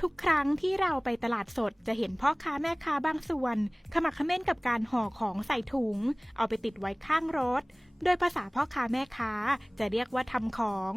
ทุกครั้งที่เราไปตลาดสดจะเห็นพ่อค้าแม่ค้าบางส่วน ขมักขม้นกับการห่อของใส่ถุง เอาไปติดไว้ข้างรถ โดยภาษาพ่อค้าแม่ค้าจะเรียกว่าทำของ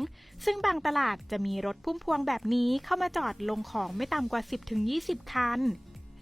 ซึ่งบางตลาดจะมีรถพุ่มพวงแบบนี้เข้ามาจอดลงของไม่ต่ำกว่า 10-20 คัน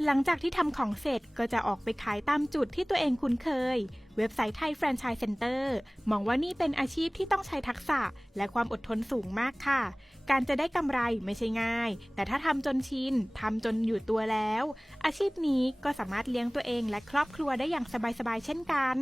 หลังจากที่ทำของเสร็จก็จะออกไปขายตามจุดที่ตัวเองคุ้นเคย เว็บไซต์ไทยแฟรนไชส์เซ็นเตอร์มองว่านี่เป็นอาชีพที่ต้องใช้ทักษะและความอดทนสูงมากค่ะ การจะได้กำไรไม่ใช่ง่าย แต่ถ้าทำจนชินทำจนอยู่ตัวแล้ว อาชีพนี้ก็สามารถเลี้ยงตัวเองและครอบครัวได้อย่างสบายๆเช่นกัน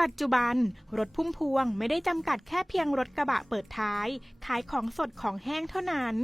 ปัจจุบัน รถพุ่มพวงไม่ได้จำกัดแค่เพียงรถกระบะเปิดท้าย ขายของสดของแห้งเท่านั้น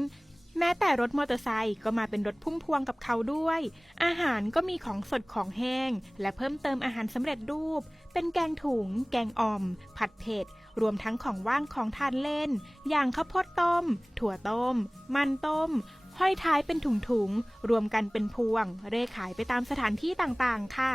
แม้แต่รถมอเตอร์ไซค์ก็มาเป็นรถพุ่มพวงกับเขาด้วย อาหารก็มีของสดของแห้ง และเพิ่มเติมอาหารสำเร็จรูป เป็นแกงถุง แกงอ่อม ผัดเผ็ด รวมทั้งของว่างของทานเล่น อย่างข้าวโพดต้ม ถั่วต้ม มันต้ม ห้อยท้ายเป็นถุงๆ รวมกันเป็นพวง เร่ขายไปตามสถานที่ต่างๆ ค่ะ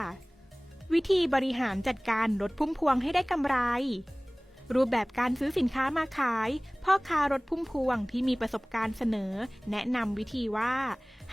วิธีบริหารจัดการรถพุ่มพวงให้ได้กำไร รูปแบบการซื้อสินค้ามาขาย พ่อค้ารถพุ่มพวงที่มีประสบการณ์เสนอ แนะนำวิธีว่า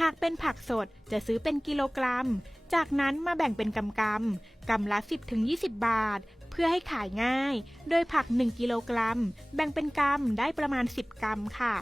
หากเป็นผักสดจะซื้อเป็นกิโลกรัม จากนั้นมาแบ่งเป็นกำกำกำละ 10-20 บาท เพื่อให้ขายง่าย โดยผัก 1 กิโลกรัม แบ่งเป็นกำได้ประมาณ 10 กรัมค่ะ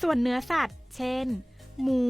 ส่วนเนื้อสัตว์ เช่น หมู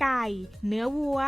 ไก่ เนื้อวัว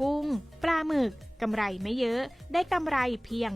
กุ้ง ปลาหมึกกำไรไม่เยอะ ได้กำไรเพียง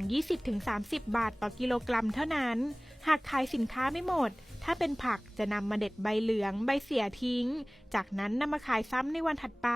20-30 บาทต่อกิโลกรัมเท่านั้น หากขายสินค้าไม่หมด ถ้าเป็นผักจะนำมาเด็ดใบเหลือง ใบเสียทิ้ง จากนั้นนำมาขายซ้ำในวันถัดไป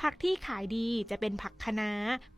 ผักที่ขายดีจะเป็นผักคะน้า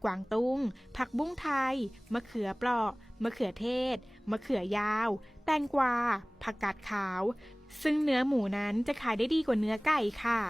กวางตุ้ง ผักบุ้งไทย มะเขือเปราะ มะเขือเทศ มะเขือยาว แตงกวา ผักกาดขาว ซึ่งเนื้อหมูนั้นจะขายได้ดีกว่าเนื้อไก่ค่ะ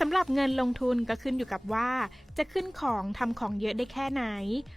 สำหรับเงินลงทุนก็ขึ้นอยู่กับว่า จะขึ้นของทำของเยอะได้แค่ไหน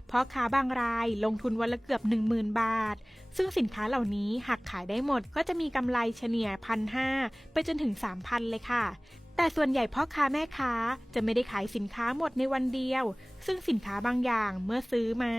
เพราะค้าบางรายลงทุนวันละเกือบ 10,000 บาท ซึ่งสินค้าเหล่านี้หากขายได้หมดก็จะมีกำไรเฉลี่ยพันห้าไปจนถึง 3,000 เลยค่ะ แต่ส่วนใหญ่พ่อค้าแม่ค้าจะไม่ได้ขายสินค้าหมดในวันเดียว ซึ่งสินค้าบางอย่างเมื่อซื้อมา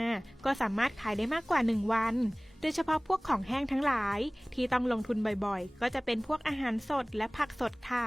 ก็สามารถขายได้มากกว่า 1 วันโดยเฉพาะพวกของแห้งทั้งหลาย ที่ต้องลงทุนบ่อยๆ ก็จะเป็นพวกอาหารสดและผักสดค่ะ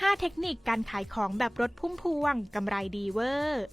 5 เทคนิคการขายของแบบรถพุ่มพวงกำไรดีเวอร์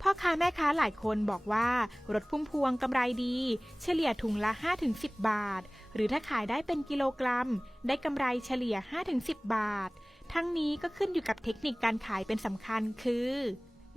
พ่อค้าแม่ค้าหลายคนบอกว่ารถพุ่มพวงกำไรดี เฉลี่ยถุงละ 5-10 บาท หรือถ้าขายได้เป็นกิโลกรัม ได้กำไรเฉลี่ย 5-10 บาท ทั้งนี้ก็ขึ้นอยู่กับเทคนิคการขายเป็นสำคัญคือ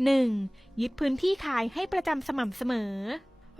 1. ยึดพื้นที่ขายให้ประจำสม่ำเสมอ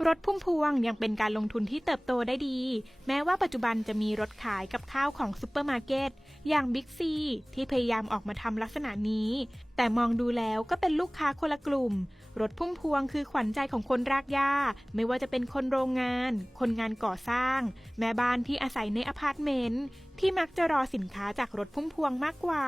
รถพุ่มพวงยังเป็นการลงทุนที่เติบโตได้ดี แม้ว่าปัจจุบันจะมีรถขายกับข้าวของซูเปอร์มาร์เก็ตอย่างบิ๊กซีที่พยายามออกมาทำลักษณะนี้ แต่มองดูแล้วก็เป็นลูกค้าคนละกลุ่ม รถพุ่มพวงคือขวัญใจของคนรากหญ้า ไม่ว่าจะเป็นคนโรงงาน คนงานก่อสร้าง แม่บ้านที่อาศัยในอพาร์ตเมนต์ที่มักจะรอสินค้าจากรถพุ่มพวงมากกว่า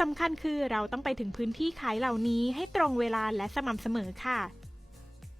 สำคัญคือเราต้องไปถึงพื้นที่ขายเหล่านี้ให้ตรงเวลาและสม่ำเสมอค่ะ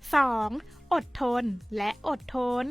2. อดทนและอดทน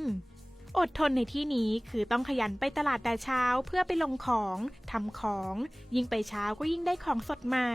อดทนในที่นี้คือต้องขยันไปตลาดแต่เช้าเพื่อไปลงของทำของ ยิ่งไปเช้าก็ยิ่งได้ของสดใหม่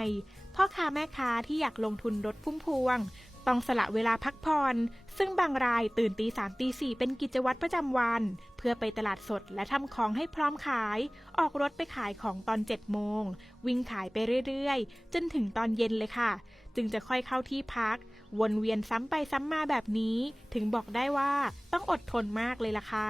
พ่อค้าแม่ค้าที่อยากลงทุนรถพุ่มพวง ต้องสละเวลาพักผ่อนซึ่งบางรายตื่นตีสามตีสี่เป็นกิจวัตรประจำวัน เพื่อไปตลาดสดและทำของให้พร้อมขาย ออกรถไปขายของตอน7จ็ดโมง วิ่งขายไปเรื่อยๆ จนถึงตอนเย็นเลยค่ะ จึงจะค่อยเข้าที่พัก วนเวียนซ้ำไปซ้ำมาแบบนี้ถึงบอกได้ว่าต้องอดทนมากเลยล่ะค่ะ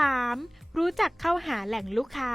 3. รู้จักเข้าหาแหล่งลูกค้า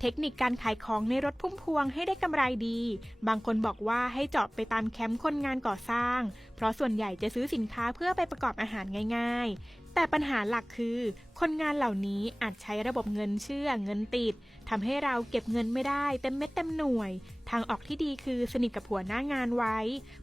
เทคนิคการขายของในรถพุ่มพวงให้ได้กำไรดี บางคนบอกว่าให้เจาะไปตามแคมป์คนงานก่อสร้าง เพราะส่วนใหญ่จะซื้อสินค้าเพื่อไปประกอบอาหารง่าย ๆ แต่ปัญหาหลักคือ คนงานเหล่านี้อาจใช้ระบบเงินเชื่อเงินติด ทำให้เราเก็บเงินไม่ได้เต็มเม็ดเต็มหน่วย ทางออกที่ดีคือสนิทกับหัวหน้างานไว้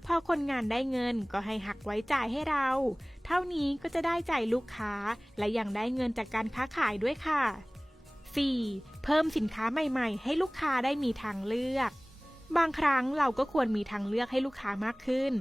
พอคนงานได้เงินก็ให้หักไว้จ่ายให้เรา เท่านี้ก็จะได้ใจลูกค้า และยังได้เงินจากการค้าขายด้วยค่ะ 4. เพิ่มสินค้าใหม่ๆ ให้ลูกค้าได้มีทางเลือก บางครั้งเราก็ควรมีทางเลือกให้ลูกค้ามากขึ้น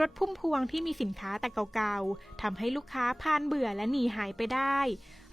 รถพุ่มพวงที่มีสินค้าแต่เก่าๆทำให้ลูกค้าพานเบื่อและหนีหายไปได้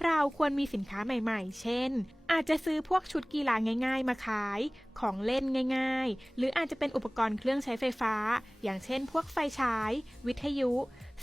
เราควรมีสินค้าใหม่ๆ เช่น อาจจะซื้อพวกชุดกีฬาง่าย ๆ มาขาย ของเล่นง่าย ๆ หรืออาจจะเป็นอุปกรณ์เครื่องใช้ไฟฟ้า อย่างเช่น พวกไฟฉาย วิทยุ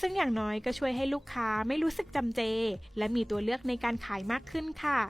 ซึ่งอย่างน้อยก็ช่วยให้ลูกค้าไม่รู้สึกจำเจ และมีตัวเลือกในการขายมากขึ้นค่ะ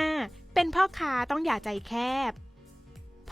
5. เป็นพ่อค้าต้องอย่าใจแคบ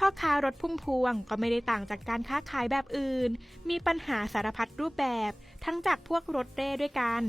พ่อค้ารถพุ่มพวงก็ไม่ได้ต่างจากการค้าขายแบบอื่น มีปัญหาสารพัดรูปแบบ ทั้งจากพวกรถเร่ด้วยกัน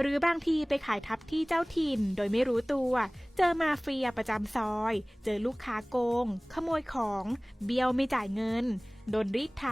หรือบางทีไปขายทับที่เจ้าถิ่นโดยไม่รู้ตัว เจอมาเฟียประจำซอย เจอลูกค้าโกง ขโมยของ เบี้ยวไม่จ่ายเงิน โดนรีดไถ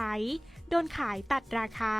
โดนขายตัดราคา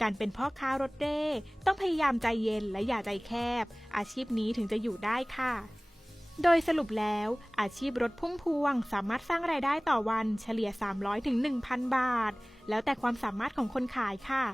การเป็นพ่อค้ารถเร่ต้องพยายามใจเย็นและอย่าใจแคบ อาชีพนี้ถึงจะอยู่ได้ค่ะ โดยสรุปแล้วอาชีพรถพุ่มพวงสามารถสร้างรายได้ต่อวันเฉลี่ย 300ถึง1,000 บาท แล้วแต่ความสามารถของคนขายค่ะ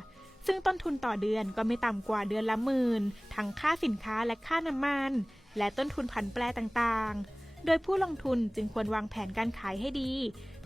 ซึ่งต้นทุนต่อเดือนก็ไม่ต่ำกว่าเดือนละหมื่น ทั้งค่าสินค้าและค่าน้ำมัน และต้นทุนผันแปรต่างๆ โดยผู้ลงทุนจึงควรวางแผนการขายให้ดี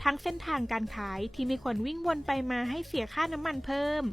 ทั้งเส้นทางการขายที่ไม่ควรวิ่งวนไปมาให้เสียค่าน้ำมันเพิ่ม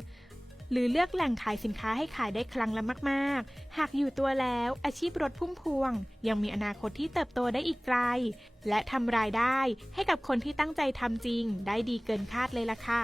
หรือเลือกแหล่งขายสินค้าให้ขายได้ครั้งละมาก ๆ หากอยู่ตัวแล้วอาชีพรถพุ่มพวง ยังมีอนาคตที่เติบโตได้อีกไกล และทำรายได้ให้กับคนที่ตั้งใจทำจริง ได้ดีเกินคาดเลยล่ะค่ะ